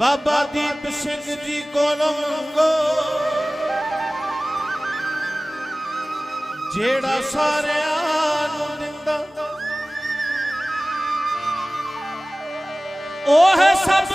ਬਾਬਾ ਦੀਪ ਸਿੰਘ ਜੀ ਕੋਲੋਂ ਮੰਗੋ। ਜਿਹੜਾ ਸਾਰਿਆਂ ਨੂੰ ਦਿੰਦਾ ਉਹ ਹੈ ਸਭ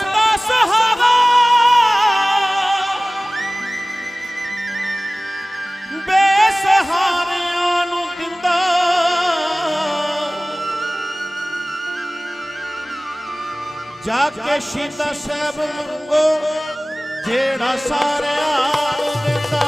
ਜਾ ਕੇ ਸ਼ੀਤਾ ਸਾਹਿਬ ਮੰਗੋ ਜਿਹੜਾ ਸਾਰਿਆਂ ਨੂੰ ਦਿੰਦਾ।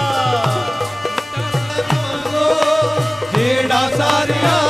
ਮੰਗੋ ਜਿਹੜਾ ਸਾਰਿਆਂ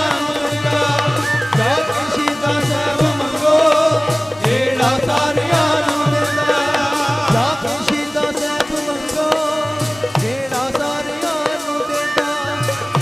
ਜਾ ਮੰਗੋ ਜਿਹੜਾ ਸਾਰਿਆਂ ਨੂੰ ਦਿੰਦਾ। ਜਾ ਕੇ ਸ਼ੀਤਾ ਸਾਹਿਬ ਮੰਗੋ ਜਿਹੜਾ ਸਾਰਿਆਂ ਨੂੰ ਦਿੰਦਾ।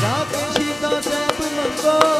ਜਾ ਕੇ ਮੰਗੋ